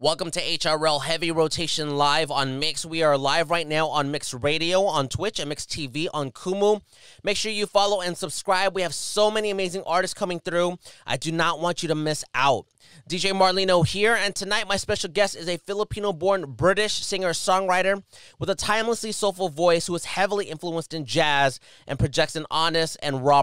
Welcome to HRL Heavy Rotation Live on Myx. We are live right now on Myx Radio, on Twitch, and Myx TV on Kumu. Make sure you follow and subscribe. We have so many amazing artists coming through. I do not want you to miss out. DJ Marlino here, and tonight my special guest is a Filipino born British singer songwriter with a timelessly soulful voice who is heavily influenced in jazz and projects an honest and raw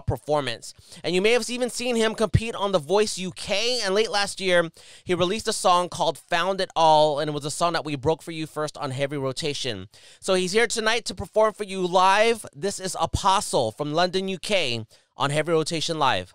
performance. And you may have even seen him compete on The Voice UK, and late last year, he released a song called Found It All, and it was a song that we broke for you first on Heavy Rotation. So he's here tonight to perform for you live. This is Apostol from London, UK on Heavy Rotation Live.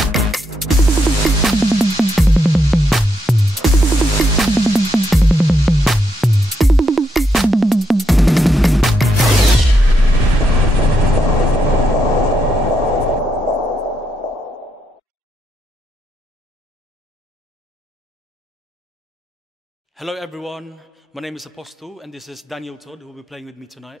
Hello, everyone. My name is Apostol, and this is Daniel Todd, who will be playing with me tonight.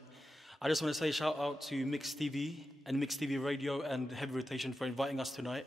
I just want to say shout out to Myx TV and Myx TV Radio and Heavy Rotation for inviting us tonight.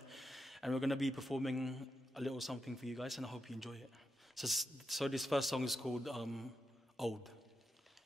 And we're going to be performing a little something for you guys, and I hope you enjoy it. So, so this first song is called um, Old.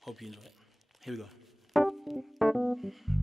Hope you enjoy it. Here we go.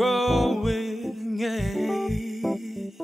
Growing age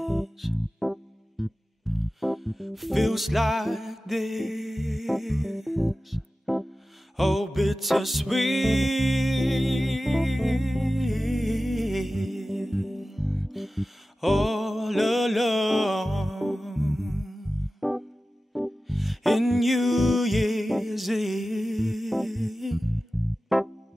feels like this. Oh, bittersweet.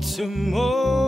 Tomorrow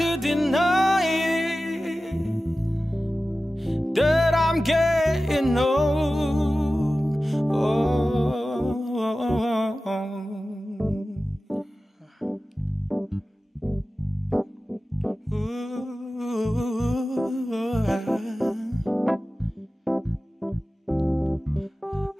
to deny it that I'm getting old. Oh.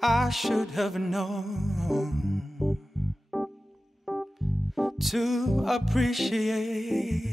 I should have known to appreciate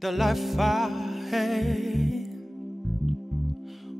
the life I had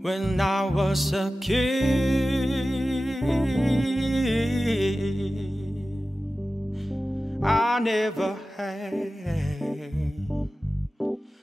when I was a kid. I never had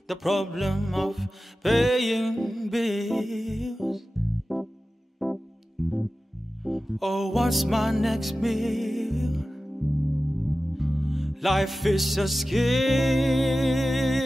the problem of paying bills. Oh, what's my next meal? Life is a skill.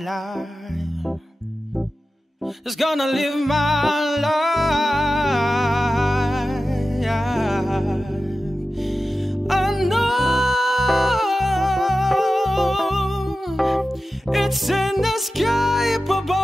life. It's gonna live my life. I know it's inescapable.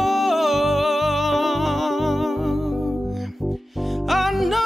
I know.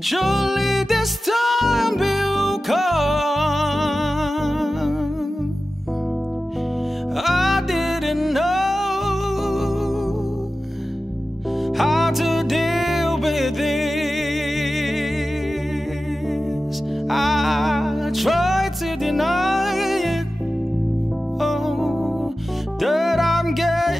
Sure.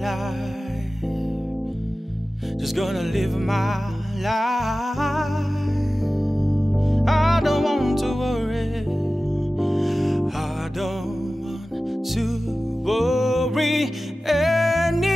Life. Just gonna live my life. I don't want to worry. I don't want to worry anymore.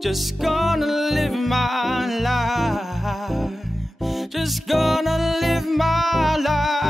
Just gonna live my life. Just gonna live my life.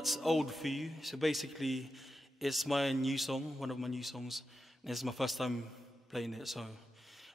That's old for you. So basically, it's my new song, one of my new songs. And it's my first time playing it, so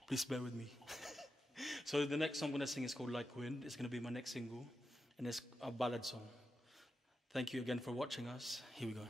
please bear with me. so the next song I'm gonna sing is called Like Wind. It's gonna be my next single, and it's a ballad song. Thank you again for watching us. Here we go.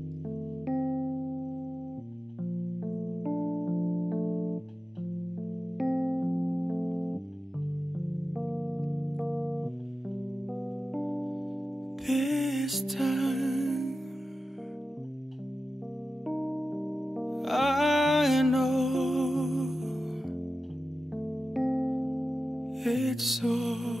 It's so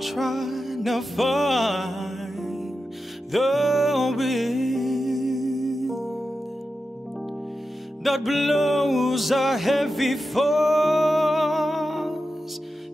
Trying to find. The wind that blows a heavy force,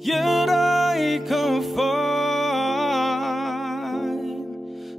yet I can find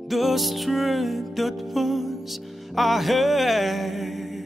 the strength that once I had,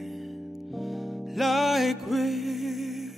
like wind,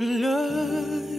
like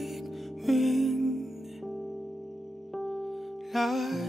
like.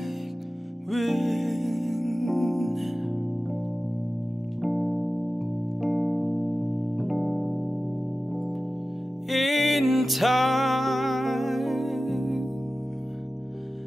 In time,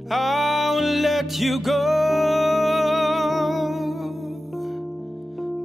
I'll let you go.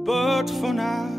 But for now,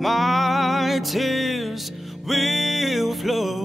my tears will flow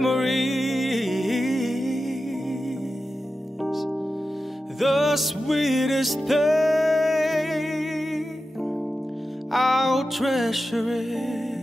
memories, the sweetest thing I'll treasure it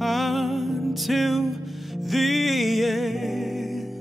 until the end,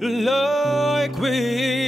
like wind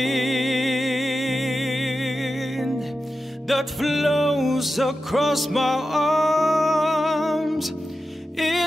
that flows across my arms.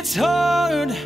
It's hard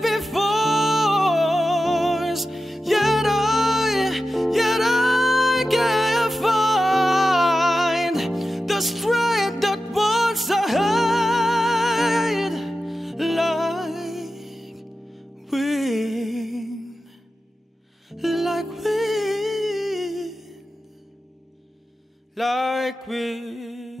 wind.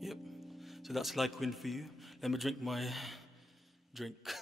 Yep, so that's like wind for you. Let me drink my drink.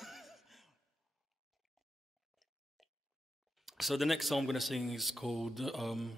so the next song I'm going to sing is called um,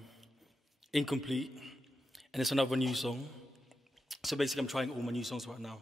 Incomplete, and it's another new song. So basically, I'm trying all my new songs right now.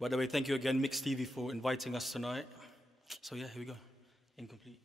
By the way, thank you again, Myx TV, for inviting us tonight. So yeah, here we go incomplete.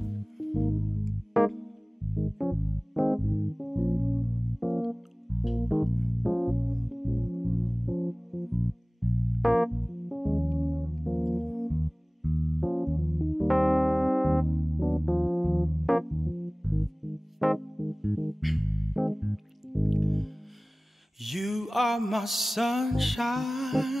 you are my sunshine.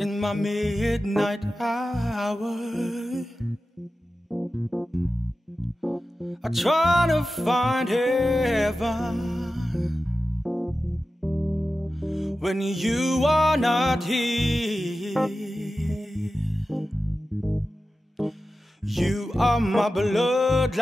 in my midnight hour. I try to find heaven when you are not here. You are my bloodline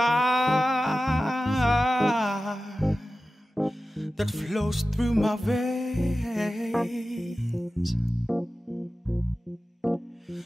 that flows through my veins.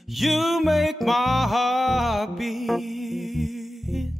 You make my heart beat.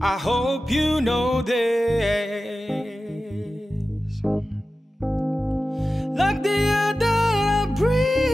I hope you know this. Like the air that I breathe,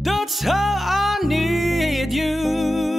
that's how I need you.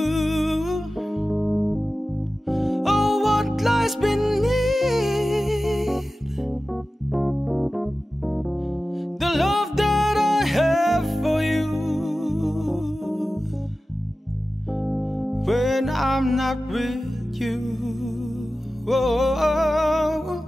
I'm not with you. Oh,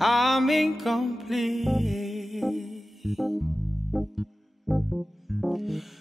I'm incomplete.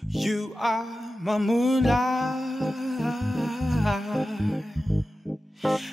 You are my moonlight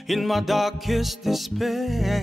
in my darkest despair.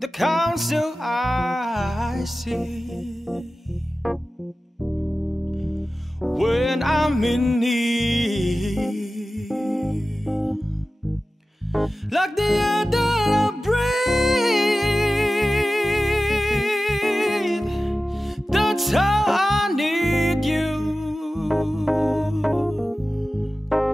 The counsel I see when I'm in need. Like the air that I breathe, that's how I need you.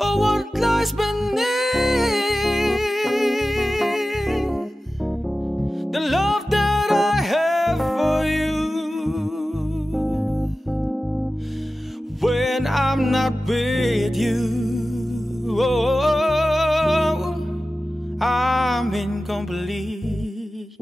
Oh, what lies beneath. I'm incomplete.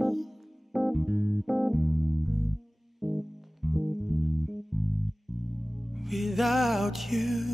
Without you,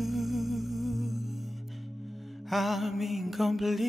I'm incomplete.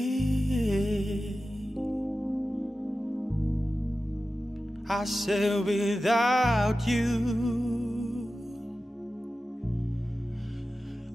I say, without you,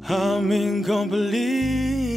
I'm incomplete.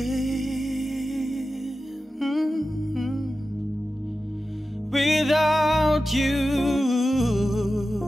Without you,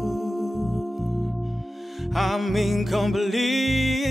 I'm incomplete.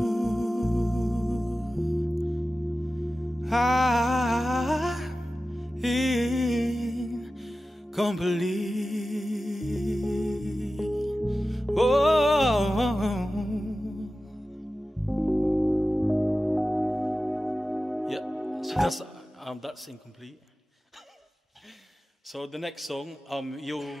So the next song, um, you'll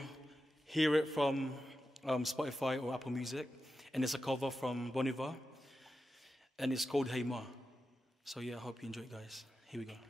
hear it from um, Spotify or Apple Music, and it's a cover from Bon Iver, and it's called Hey Ma. So yeah, I hope you enjoy it, guys. Here we go.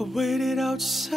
I waited outside.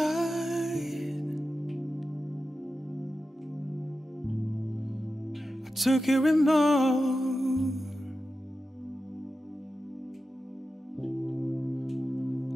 I took your remote.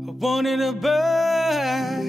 I wanted a back.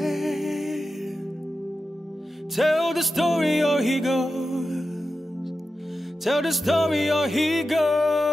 Tell the story or he goes. Tell the story or he goes.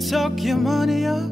Talk your money up.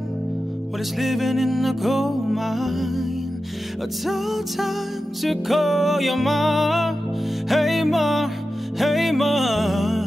What is living in a coal mine? It's all time to call your mom. Hey, ma, hey, ma.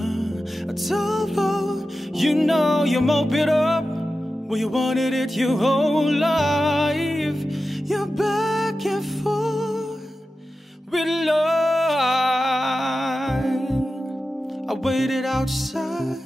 It's all you know you mope it up. Well, you wanted it your whole life. You're back and forth with love. I waited outside.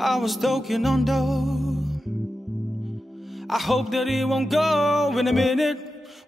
I was stoking on dough. I hope that it won't go in a minute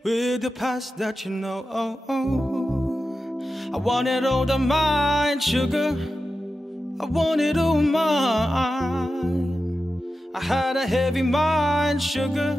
with the past that you know. Oh, oh. I wanted all the mine sugar. I wanted all mine. I had a heavy mind sugar.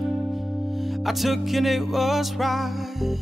I took and it was right.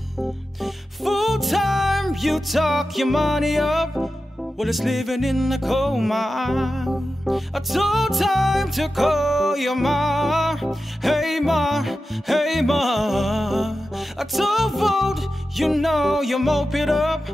Full time, you talk your money up. Well, it's living in the coal mine. I told time to call your ma. Hey, ma, hey, ma. I told vote, you know you mope it up.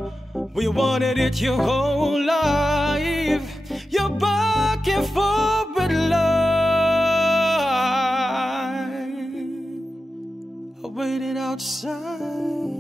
We wanted it your whole life. You're back and forth with life. I waited outside.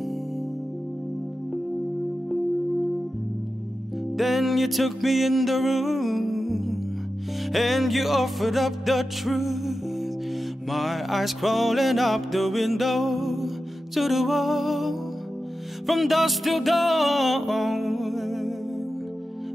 Then you took me in the room and you offered up the truth. My eyes crawling up the window to the wall from dusk till dawn.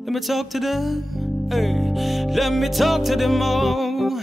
Let me talk to them. Hey, let me talk to them all.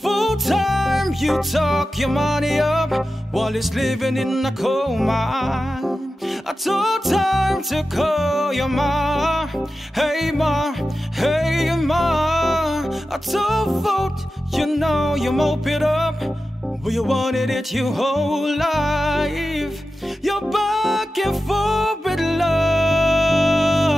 Full time, you talk your money up while it's living in a mine. I told time to call your ma. Hey ma, hey your ma. I told vote, you know you mope it up. Well, you wanted it your whole life. You're back and forth with.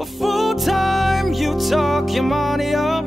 A full time, you talk your money up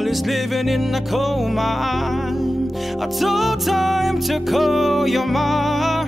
while it's living in a mine. I told time to call your ma.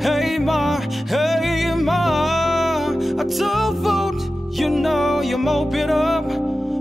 Hey ma, hey ma. I told vote, you know you mope it up.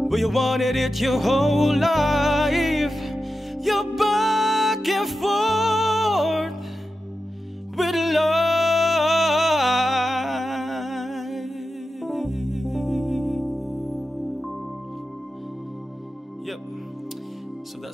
But you wanted it your whole life.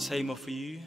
Hamer for you.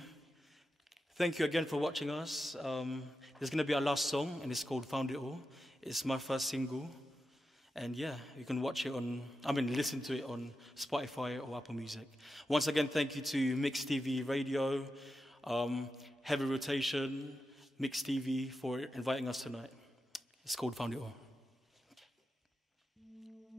Thank you again for watching us. Um, this is going to be our last song, and it's called Found It All. It's my first single. And yeah, you can watch it on, I mean, listen to it on Spotify or Apple Music. Once again, thank you to Myx TV Radio, um, Heavy Rotation, Myx TV for inviting us tonight. It's called Found It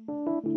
All.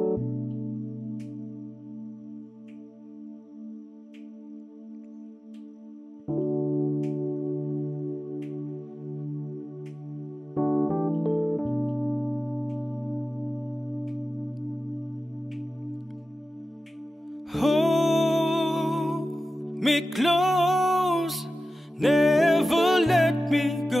me go.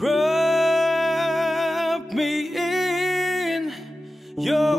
Wrap me in your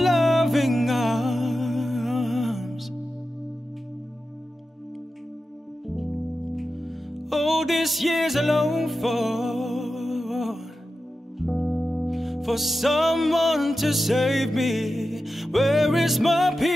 loving arms. Oh, this year's alone for for someone to save me. Where is my peace?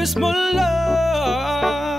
Christmas love.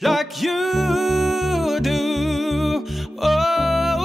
like you do. Oh,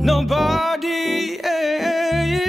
nobody else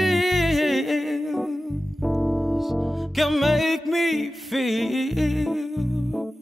can make me feel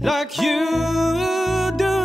like you do,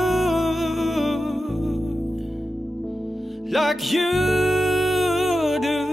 like you. do.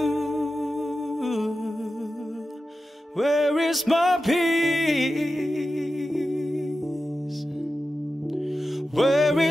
Where is my peace?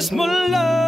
mismo love.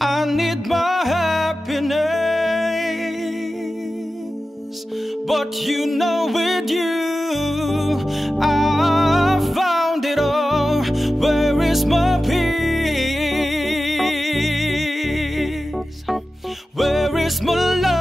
I need my happiness, but you know with you I found it all. Where is my peace? Where is my love?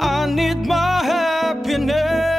I need my happiness.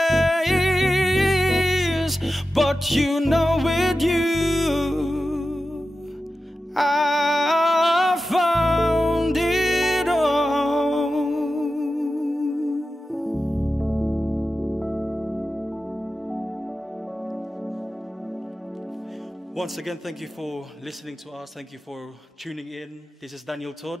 Once again, thank you for listening to us. Thank you for tuning in. This is Daniel Todd.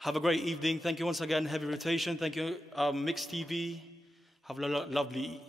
Have a great evening. Thank you once again, Heavy Rotation. Thank you, um, Myx TV. Have a lo- lovely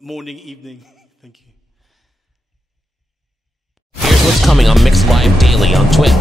morning, evening. thank you. Here's what's coming on Myx Live Daily on Twitch.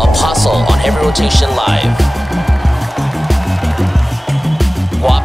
Apostol on Heavy Rotation Live.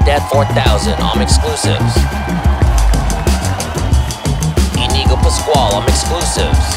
Dad 4000 on exclusives. Pasquale on exclusives.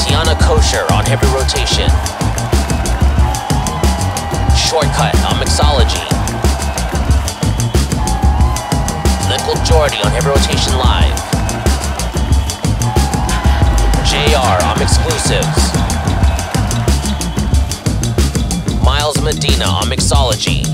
Tiana Kosher on Heavy Rotation. Shortcut on Mixology. Nickel on Heavy Rotation Live. JR on Exclusives. Miles Medina on Mixology.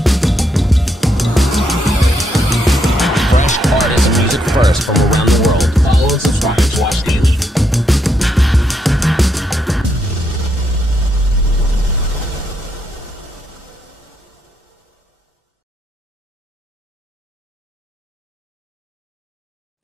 Fresh artists music first from around the world.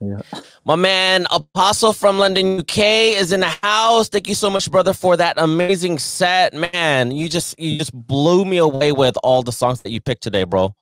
Yeah. My man, Apostol from London, UK, is in the house. Thank you so much, brother, for that amazing set. Man, you just you just blew me away with all the songs that you picked today, bro.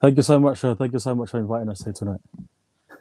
Thank you so much. Uh, thank you so much for inviting us here tonight.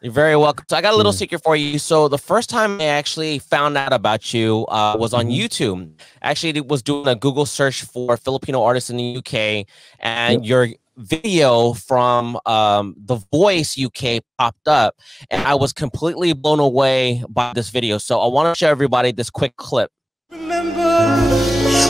You're very welcome. So I got a little Yeah. secret for you. So the first time I actually found out about you uh, was on Mhm. YouTube. Actually, it was doing a Google search for Filipino artists in the UK, and your video from um, The Voice UK popped up, and I was completely blown away by this video. So I want to show everybody this quick clip. Remember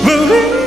when we were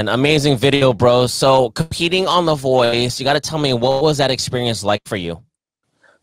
Man, amazing video, bro. So competing on The Voice, you got to tell me what was that experience like for you?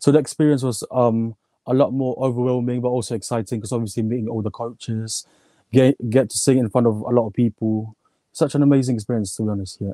So the experience was um a lot more overwhelming, but also exciting because obviously meeting all the coaches, get get to sing in front of a lot of people. Such an amazing experience, to be honest. Yeah.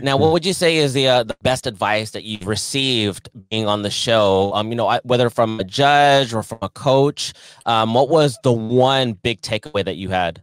Now, what would you say is the uh, the best advice that you've received being on the show? Um, you know, I- whether from a judge or from a coach, um, what was the one big takeaway that you had?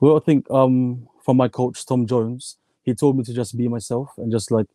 Well, I think um from my coach Tom Jones, he told me to just be myself and just like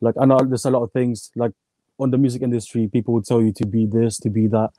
like I know there's a lot of things like on the music industry, people will tell you to be this, to be that,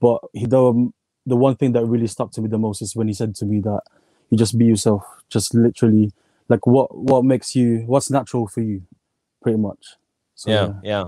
but he the um, the one thing that really stuck to me the most is when he said to me that you just be yourself, just literally like what what makes you what's natural for you, pretty much. So yeah, yeah.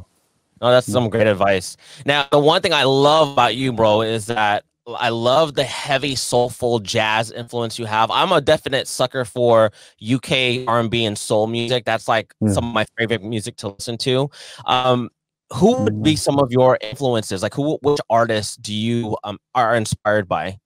Oh, that's some great advice. Now, the one thing I love about you, bro, is that I love the heavy, soulful jazz influence you have. I'm a definite sucker for UK R&B and soul music. That's like Yeah. some of my favorite music to listen to. Um, who would be some of your influences? Like, who, which artists do you um, are inspired by?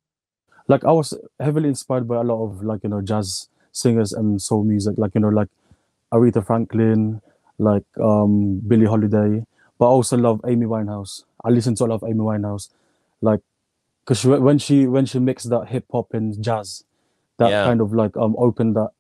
like I was heavily inspired by a lot of like you know jazz singers and soul music, like you know like Aretha Franklin, like um Billie Holiday, but I also love Amy Winehouse. I listen to a lot of Amy Winehouse, like because when she when she mixed that hip hop and jazz, that Yeah. kind of like um opened that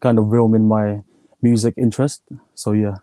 kind of realm in my music interest. So yeah,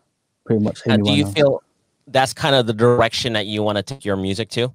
pretty much. Uh, do you feel that's kind of the direction that you want to take your music to?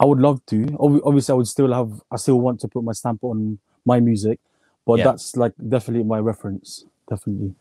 I would love to. Obvi- Obviously, I would still have. I still want to put my stamp on my music, but Yeah. that's like definitely my reference. Definitely.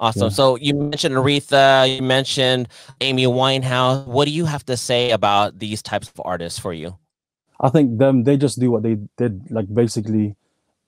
Awesome. Yeah. So you mentioned Aretha, you mentioned Amy Winehouse. What do you have to say about these types of artists for you? I think them. They just do what they did. Like basically,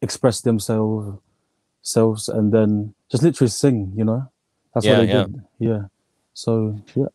express themselves, selves, and then just literally sing. You know, that's Yeah, what they yeah. did. Yeah. So yeah,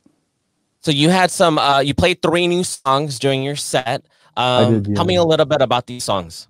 So you had some uh you played three new songs during your set. Um did, tell me a little bit about these songs.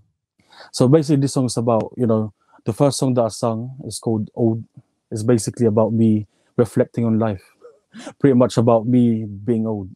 so basically, this song's about you know the first song that I sung is called "Old." It's basically about me reflecting on life, pretty much about me being old.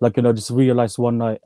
Like you know, just realized one night,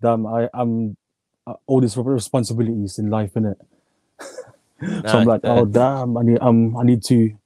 damn, I am uh, all these responsibilities in life, innit? so I'm like, oh damn, I need um, I need to,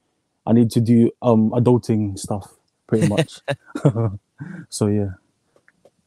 I need to do um adulting stuff, pretty much. so yeah,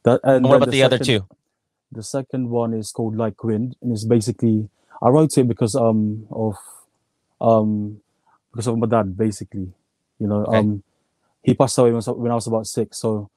that and what about the, other second- two? the second one is called Like Wind, and it's basically I wrote it because um of um because of my dad, basically. You know, Okay. um he passed away when I was- when I was about six, so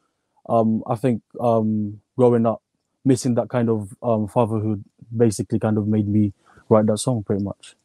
um I think um growing up missing that kind of um fatherhood basically kind of made me write that song pretty much.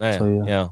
Yeah, so, yeah. yeah.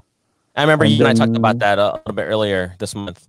I remember And you and I talked about that a little bit earlier this month.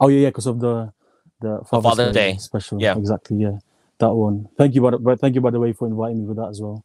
Oh yeah, yeah, because of the the Father's, Father's Day. special. Yeah. exactly. Yeah, that one. Thank you, by the, but thank you by the way for inviting me for that as well.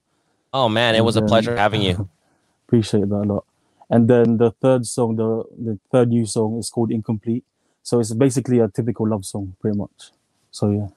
Oh man, it And was a then- pleasure having you. Appreciate that a lot. And then the third song, the the third new song is called Incomplete. So it's basically a typical love song, pretty much. So yeah,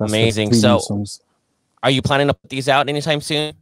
that's amazing. So songs. Are you planning to put these out anytime soon?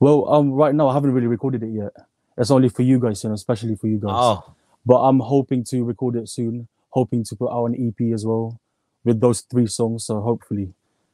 Well, um, right now I haven't really recorded it yet. It's only for you guys, you know, especially for you guys. Oh. But I'm hoping to record it soon. Hoping to put out an EP as well with those three songs. So hopefully,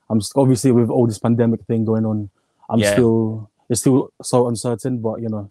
I'm just, obviously with all this pandemic thing going on, I'm yeah. still it's still so uncertain. But you know,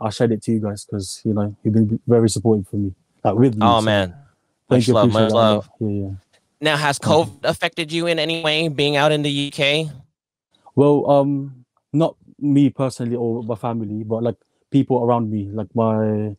I shared it to you guys because you know you've been very supportive for me, like with me. Oh so man, thank much you. Love, much love. Yeah, yeah. Now, has COVID affected you in any way being out in the UK? Well, um, not me personally or my family, but like people around me, like my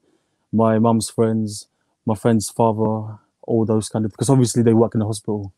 my mom's friends, my friend's father, all those kind of because obviously they work in the hospital,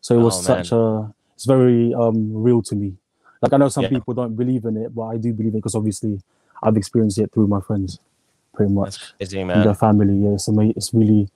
so it was oh, such a it's very um real to me. Like I know some yeah. people don't believe in it, but I do believe it because obviously I've experienced it through my friends, pretty much. That's crazy, man. Their family, yeah. It's it's really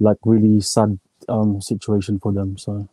like really sad um situation for them. So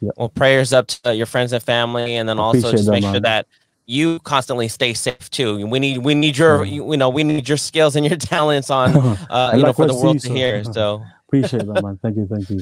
yeah. Well, prayers up to your friends and family, and then also just make sure that you constantly stay safe too. We need we need your you, you know we need your skills and your talents on uh, you know for the world to hear. So appreciate that, man. Thank you, thank you.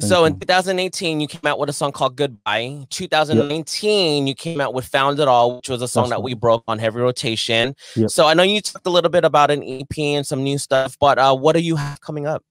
Thank so you. in 2018, you came out with a song called Goodbye. 2019, yep. you came out with Found It All, which was a song That's that we broke on heavy rotation. Yep. So I know you talked a little bit about an EP and some new stuff, but uh, what do you have coming up?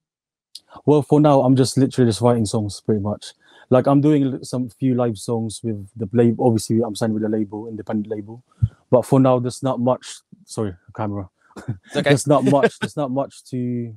Well, for now, I'm just literally just writing songs pretty much. Like I'm doing some few live songs with the label. Obviously, I'm signed with a label, independent label. But for now, there's not much. Sorry, camera. Okay. there's not much. There's not much to,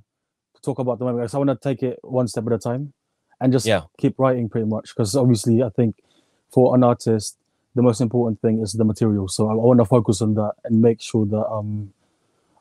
to talk about the moment. So I want to take it one step at a time, and just yeah. keep writing pretty much. Because obviously, I think for an artist, the most important thing is the material. So I, I want to focus on that and make sure that um,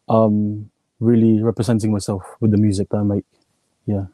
um, really representing myself with the music that I make. Yeah.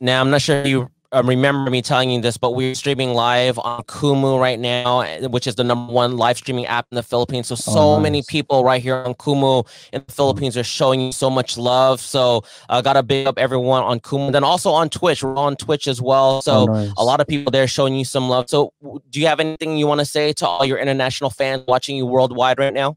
Now I'm not sure you uh, remember me telling you this, but we're streaming live on Kumu right now, which is the number one live streaming app in the Philippines. So, so oh, nice. many people right here on Kumu in the Philippines are showing you so much love. So, I uh, got to big up everyone on Kumu. Then also on Twitch, we're on Twitch as well. So, oh, nice. a lot of people there showing you some love. So, do you have anything you want to say to all your international fans watching you worldwide right now?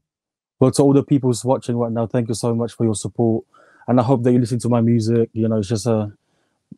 Well, to all the people who's watching right now, thank you so much for your support. And I hope that you listen to my music. You know, it's just a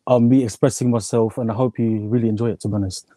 um, me expressing myself, and I hope you really enjoy it. To be honest,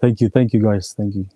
thank you, thank you, guys, thank you.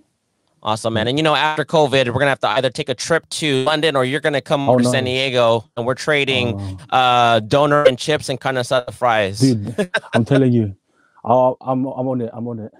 Awesome, man. And you know, after COVID, we're gonna have to either take a trip to London or you're gonna come oh, to nice. San Diego, and we're trading oh, uh, doner and chips and kind of fries. Dude, I'm telling you, i am I'm, I'm on it. I'm on it.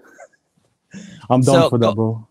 I'm done so for that, go, bro.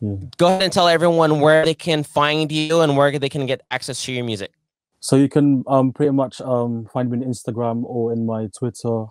Yeah. Go ahead and tell everyone where they can find you and where they can get access to your music. So you can um, pretty much um, find me on Instagram or in my Twitter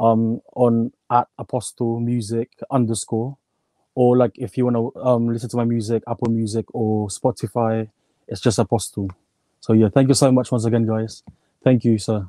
um, on at Apostol music underscore. Or like if you want to um, listen to my music apple music or spotify it's just Apostol. So yeah thank you so much once again guys. Thank you sir.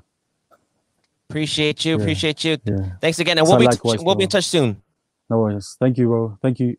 Appreciate you yeah. appreciate you. Yeah. thanks again and we'll, be, we'll be in touch soon. No worries. Thank you bro. Thank you